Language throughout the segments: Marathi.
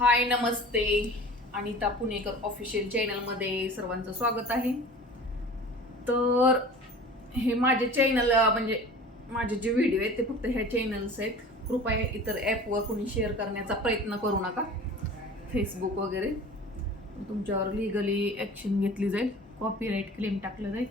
हाय नमस्ते. अनिता पुणेकर ऑफिशियल चॅनलमध्ये सर्वांचं स्वागत आहे. तर हे माझे चॅनल म्हणजे माझे जे व्हिडिओ आहेत ते फक्त ह्या चॅनल्स आहेत. कृपया इतर ॲपवर कोणी शेअर करण्याचा प्रयत्न करू नका. फेसबुक वगैरे. तुमच्यावर लिगली ॲक्शन घेतली जाईल. कॉपीराईट क्लेम टाकलं जाईल.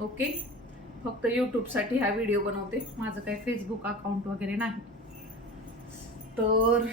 ओके फक्त यूट्यूबसाठी हा व्हिडिओ बनवते. माझं काही फेसबुक अकाउंट वगैरे नाही. तर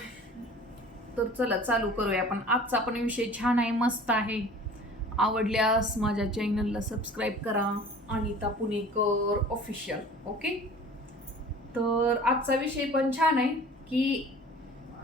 तर चला चालू करूया आपण. आजचा पण विषय छान आहे मस्त आहे. आवडल्यास माझ्या चॅनलला सबस्क्राईब करा. अनिता पुणेकर ऑफिशियल ओके तर आजचा विषय पण छान आहे की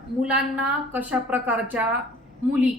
मुलांना कशा प्रकारच्या मुली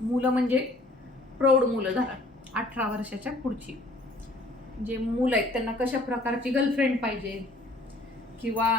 मुलं म्हणजे प्रौढ मुलं झाला अठरा वर्षाच्या पुढची. जे मुलं आहेत त्यांना कशा प्रकारची गर्लफ्रेंड पाहिजे? किंवा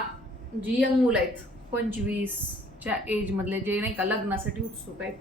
जी यंग मुलं आहेत पंचवीस च्या एजमधले जे नाही का लग्नासाठी उत्सुक आहेत.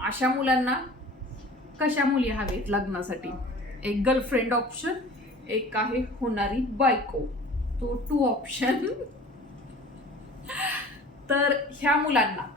अशा मुलांना कशा मुली हवेत लग्नासाठी? एक गर्लफ्रेंड ऑप्शन एक आहे होणारी बायको. तो टू ऑप्शन तर ह्या मुलांना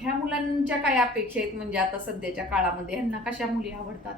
ह्या मुलांच्या काय अपेक्षा आहेत? म्हणजे आता सध्याच्या काळामध्ये ह्यांना कशा मुली आवडतात?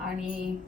आणि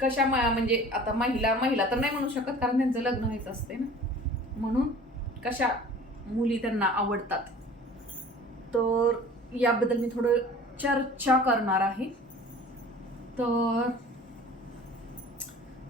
कशा मा- म्हणजे आता महिला महिला तर नाही म्हणू शकत कारण त्यांचं लग्न व्हायचं असते ना. म्हणून कशा मुली त्यांना आवडतात. तर याबद्दल मी थोडं चर्चा करणार आहे. तर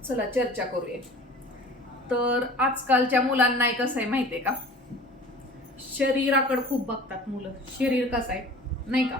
चला चर्चा करूया. तर आजकालच्या मुलांना एक कसं आहे माहितीये का? शरीराकडे खूप बघतात मुलं. शरीर कसं आहे नाही का?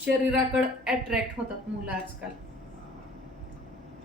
शरीराकडे अट्रॅक्ट होतात मुलं आजकाल.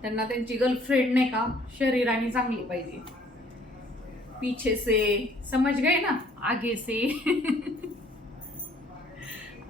त्यांना त्यांची गर्लफ्रेंड नाही का? शरीराने चांगली पाहिजे. पीछे से समझ गए ना? आगे से।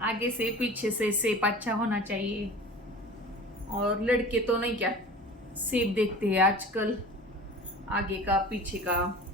आगे से पीछे से सेप अच्छा होना चाहिए। और लड़के तो नहीं क्या? सेप देखते हैं आजकल। आगे का पीछे का।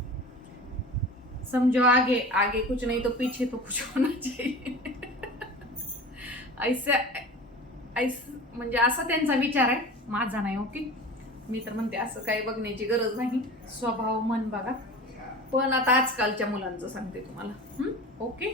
समझो आगे आगे कुछ नहीं तो पीछे तो कुछ होना चाहिए। ऐसा ऐस म्हणजे असा त्यांचा विचार आहे. माझा नाही ओके? मी तर म्हणते असं काही बघण्याची गरज नाही. स्वभाव मन बघा. पण आता आजकालच्या मुलांचं सांगते तुम्हाला. ओके?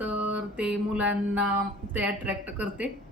तर ते मुलांना ते अट्रॅक्ट करते.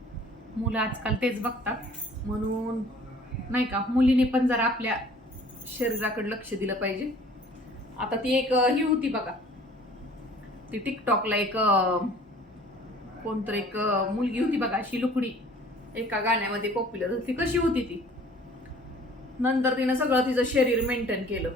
मुलं आजकाल तेच बघतात. म्हणून नाही का मुलीने पण जरा आपल्या शरीराकडे लक्ष दिलं पाहिजे. आता ती एक ही होती बघा. ती टिकटॉकला एक अं, कोणतरी एक मुलगी होती बघा अशी लुकडी एका गाण्यामध्ये पॉप्युलर होती. कशी होती ती? नंतर तिनं सगळं तिचं शरीर मेंटेन केलं.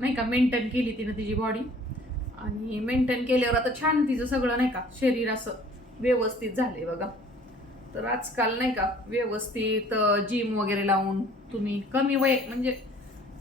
नाही का मेंटेन केली तिनं तिची बॉडी आणि मेंटेन केल्यावर आता छान तिचं सगळं नाही का शरीर असं व्यवस्थित झालंय बघा. तर आजकाल नाही का व्यवस्थित जिम वगैरे लावून तुम्ही कमी वय म्हणजे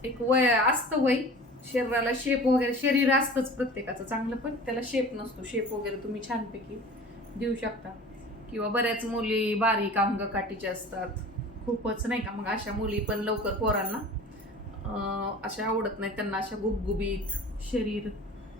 एक वय असतं वय शरीराला शेप वगैरे शरीर असतंच प्रत्येकाचं चांगलं पण त्याला शेप नसतो. शेप वगैरे तुम्ही छानपैकी देऊ शकता. किंवा बऱ्याच मुली बारीक अंगकाठीच्या असतात. खूपच नाही का मग अशा मुली पण लवकर पोरांना अशा आवडत नाही त्यांना अशा गुबगुबीत शरीर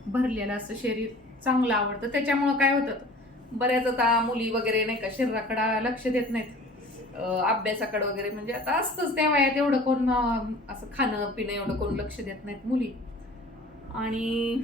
भरलेलं असं शरीर चांगलं आवडतं. त्याच्यामुळं काय होतं बऱ्याच आता मुली वगैरे नाही का शरीराकडे लक्ष देत नाहीत. अभ्यासाकडं अभ्यासाकडे वगैरे म्हणजे आता असतंच त्या वयात एवढं कोण असं खाणं पिणं एवढं कोण लक्ष देत नाहीत मुली. आणि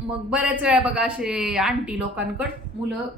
मग बऱ्याच वेळा बघा असे आंटी लोकांकडं मुलं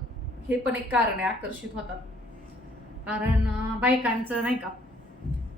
हे पण एक कारण आहे आकर्षित होतात. कारण बायकांचं नाही का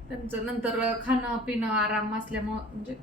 त्यांचं नंतर खाणं पिणं आराम असल्यामुळं म्हणजे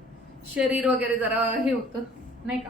शरीर वगैरे जरा हे होतं नाही का?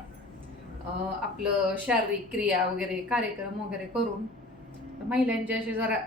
आपलं शारीरिक क्रिया वगैरे कार्यक्रम वगैरे करून महिलांची अशी जरा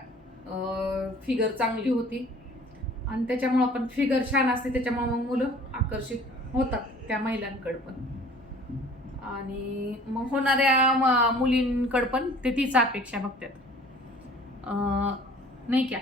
फिगर चांगली होती. आणि त्याच्यामुळं पण फिगर छान असते त्याच्यामुळं मग मुलं आकर्षित होतात त्या महिलांकडं पण. आणि मग होणाऱ्या म- मुलींकडं पण ते तीच अपेक्षा बघतात. नाही क्या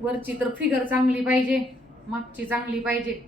वरची तर फिगर चांगली पाहिजे मागची चांगली पाहिजे.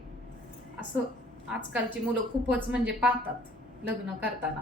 असं आजकालची मुलं खूपच म्हणजे पाहतात लग्न करताना.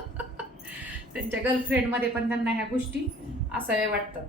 त्यांच्या गर्लफ्रेंडमध्ये पण त्यांना ह्या गोष्टी असाव्या वाटतात.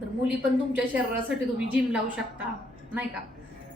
तर मुली पण तुमच्या शरीरासाठी तुम्ही जिम लावू शकता नाही का?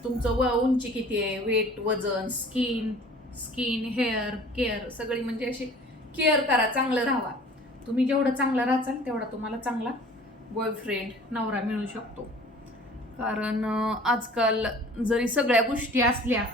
तुमचं व उंची किती आहे? वेट वजन स्किन स्किन हेअर केअर सगळी म्हणजे अशी केअर करा चांगलं राहा. तुम्ही जेवढं चांगलं राहाल तेवढा तुम्हाला चांगला बॉयफ्रेंड नवरा मिळू शकतो. कारण आजकाल जरी सगळ्या गोष्टी असल्या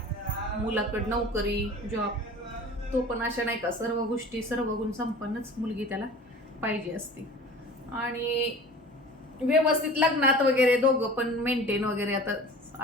मुलाकडं नोकरी जॉब तो पण अशा नाही का सर्व गोष्टी सर्व गुण संपन्नच मुलगी त्याला पाहिजे असते. आणि व्यवस्थित लग्नात वगैरे दोघं पण मेंटेन वगैरे आता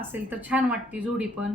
असेल तर छान वाटते जोडी पण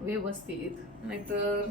व्यवस्थित. नाहीतर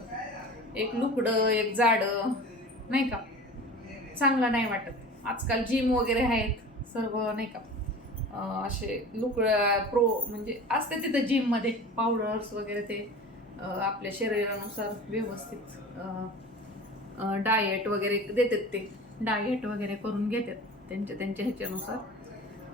एक लुकडं एक जाडं नाही का? चांगलं नाही वाटत. आजकाल जिम वगैरे आहेत. सर्व नाही का असे लुकड्या प्रो म्हणजे असते तिथं जिममध्ये पावडर्स वगैरे ते आपल्या शरीरानुसार व्यवस्थित डाएट वगैरे देतात ते. डाएट वगैरे करून घेतात त्यांच्या त्यांच्या ह्याच्यानुसार.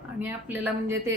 आणि आपल्याला म्हणजे ते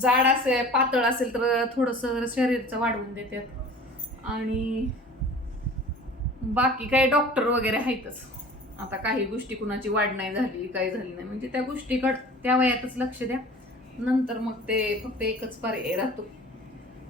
जाड असेल पातळ असेल तर थोडंसं शरीरचं वाढवून देतात. आणि बाकी काही डॉक्टर वगैरे आहेतच. आता काही गोष्टी कुणाची वाढ नाही झाली काही झाली नाही. म्हणजे त्या गोष्टीकडं त्या वयातच लक्ष द्या. नंतर मग ते फक्त एकच पर्याय राहतो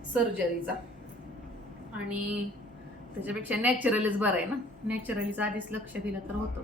सर्जरीचा आणि त्याच्यापेक्षा नॅचरलच बरं आहे ना. नॅचरलीचं आधीच लक्ष दिलं तर होतं.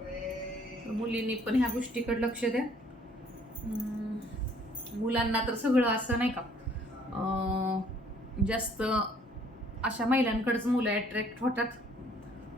तर मुलींनी पण ह्या गोष्टीकडे लक्ष द्या. मुलांना तर सगळं असं नाही का जास्त अशा महिलांकडेच मुलं अट्रॅक्ट होतात.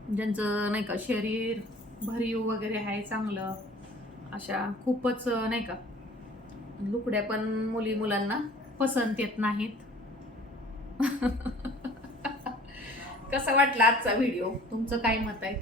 ज्यांचं नाही का शरीर भरीव वगैरे आहे चांगलं. अशा खूपच नाही का? लुकड्या पण मुली मुलांना पसंत येत नाहीत. कसा वाटला आजचा व्हिडिओ? तुमचं काय मत आहे?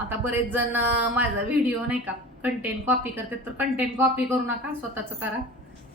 आता बरेच जण माझा व्हिडिओ नाही का कंटेंट कॉपी करतात तर कंटेंट कॉपी करू नका स्वतःचं करा.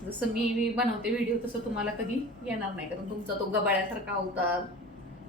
जसं मी बनवते व्हिडिओ तसं तुम्हाला कधी येणार नाही कारण तुमचा तो गबाळ्यासारखा अवतार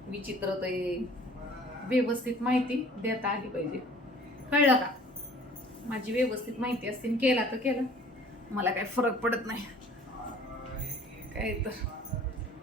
विचित्र ते व्यवस्थित माहिती देता आली पाहिजे. कळलं का? माझी व्यवस्थित माहिती असते केला तर केला. मला काय फरक पडत नाही. काय तर.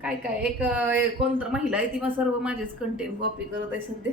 काय काय? एक कोण कोणतर महिला आहे ती मग सर्व माझेच कंटेंट कॉपी करत आहे सध्या.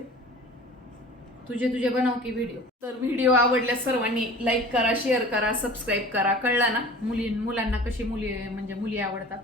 तुझे तुझे बनव की व्हिडिओ तर व्हिडिओ आवडल्यास सर्वांनी लाईक करा शेअर करा सबस्क्राईब करा. कळला ना? मुली मुलांना कशी मुली म्हणजे मुली आवडतात?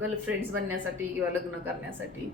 गर्लफ्रेंड्स बनण्यासाठी किंवा लग्न करण्यासाठी.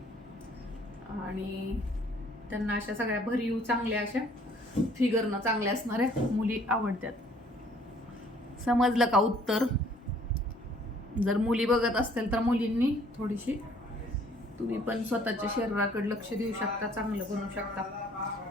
आणि त्यांना अशा सगळ्या भरीव चांगल्या अशा फिगरनं चांगल्या असणाऱ्या मुली आवडतात समजलं का उत्तर? जर मुली बघत असतील तर मुलींनी थोडीशी तुम्ही पण स्वतःच्या शरीराकडे लक्ष देऊ शकता चांगलं बनवू शकता.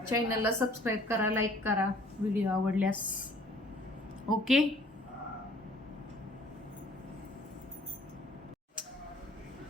चॅनलला सबस्क्राईब करा लाईक करा. व्हिडिओ आवडल्यास. ओके?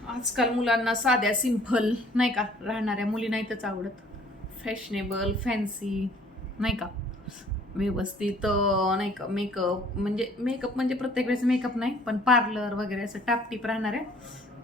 आजकाल मुलांना साध्या सिंपल नाही का? राहणाऱ्या मुली नाहीतच आवडत फॅशनेबल फॅन्सी नाही का? व्यवस्थित नाही का मेकअप म्हणजे मेकअप म्हणजे प्रत्येक वेळेस मेकअप नाही पण पार्लर वगैरे असं टापटीप राहणाऱ्या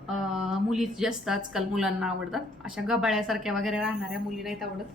अं, मुलीच जास्त आजकाल मुलांना आवडतात. अशा गबाळ्यासारख्या वगैरे राहणाऱ्या मुली नाहीत आवडत.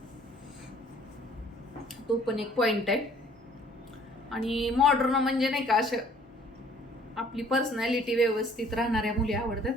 तो पण एक पॉईंट आहे. आणि मॉडर्न म्हणजे नाही का असं आपली पर्सनॅलिटी व्यवस्थित राहणाऱ्या मुली आवडतात.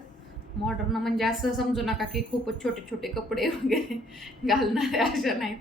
मॉडर्न म्हणजे असं समजू नका की खूपच छोटे छोटे कपडे वगैरे घालणाऱ्या अशा नाहीत.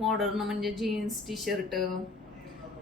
मॉडर्न म्हणजे जीन्स टी शर्ट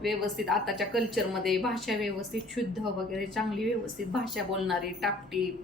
व्यवस्थित आताच्या कल्चरमध्ये भाषा व्यवस्थित शुद्ध वगैरे चांगली व्यवस्थित भाषा बोलणारी टापटीप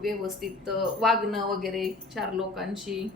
व्यवस्थित वागणं वगैरे चार लोकांशी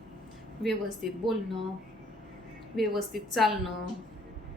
व्यवस्थित बोलणं व्यवस्थित चालणं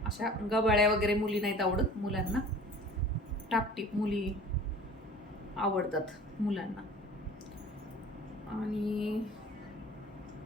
अशा गबाळ्या वगैरे मुली नाहीत आवडत मुलांना. टापटीप मुली आवडतात मुलांना. आणि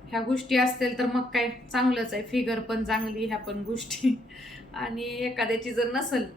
ह्या गोष्टी असतील तर मग काय चांगलंच आहे. फिगर पण चांगली ह्या पण गोष्टी. आणि एखाद्याची जर नसेल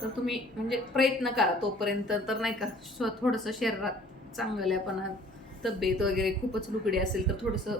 तर तुम्ही म्हणजे प्रयत्न करा तोपर्यंत. तर नाही का स्व थोडंसं शरीरात चांगल्यापणा तब्येत वगैरे खूपच लुकडी असेल तर थोडंसं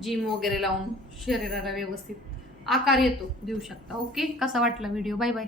जिम वगैरे लावून शरीराला व्यवस्थित आकार येतो देऊ शकता. ओके कसा वाटला व्हिडिओ बाय बाय